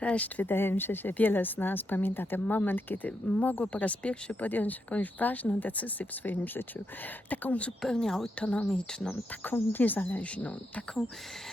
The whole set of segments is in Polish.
Cześć, wydaje mi się, że wiele z nas pamięta ten moment, kiedy mogło po raz pierwszy podjąć jakąś ważną decyzję w swoim życiu. Taką zupełnie autonomiczną, taką niezależną, taką,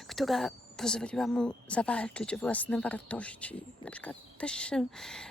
która pozwoliła mu zawalczyć o własne wartości. Na przykład też się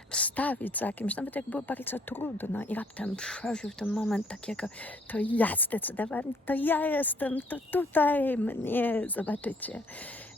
wstawić za kimś, nawet jak było bardzo trudno i raptem przeżył ten moment takiego, to ja zdecydowałem, to ja jestem, to tutaj mnie zobaczycie.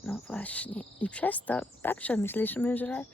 No właśnie. I przez to także myśleliśmy, że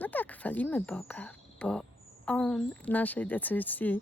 no tak, chwalimy Boga, bo On w naszej decyzji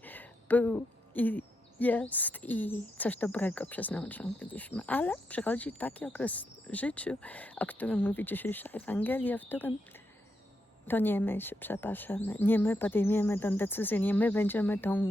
był i jest i coś dobrego przez nią osiągnęliśmy. Ale przychodzi taki okres w życiu, o którym mówi dzisiejsza Ewangelia, w którym to nie my się przepraszamy, nie my podejmiemy tę decyzję, nie my będziemy tą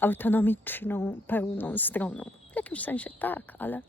autonomiczną, pełną stroną. W jakimś sensie tak, ale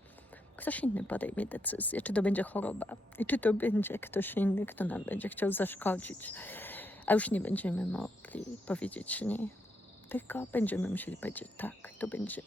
ktoś inny podejmie decyzję, czy to będzie choroba, i czy to będzie ktoś inny, kto nam będzie chciał zaszkodzić, a już nie będziemy mogli powiedzieć nie, tylko będziemy musieli powiedzieć tak, to będzie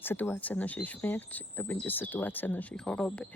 sytuacja naszej śmierci, to będzie sytuacja naszej choroby,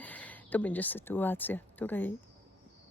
to będzie sytuacja, której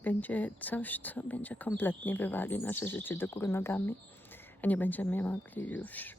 będzie coś, co będzie kompletnie wywali nasze życie do góry nogami, a nie będziemy mogli już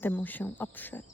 temu się oprzeć.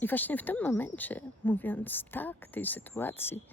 I właśnie w tym momencie, mówiąc tak tej sytuacji,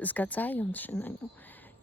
zgadzając się na nią,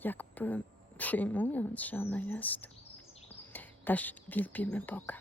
jakby przyjmując, że ona jest, też wielbimy Boga.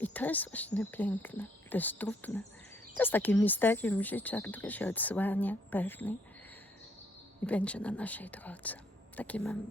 I to jest właśnie piękne, to jest trudne. To jest takie misterium życia, które się odsłania pewnie i będzie na naszej drodze. Takie mam,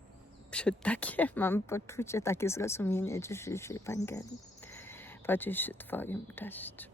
takie mam poczucie, takie zrozumienie dzisiejszej Ewangelii. Podziel się Twoim, cześć.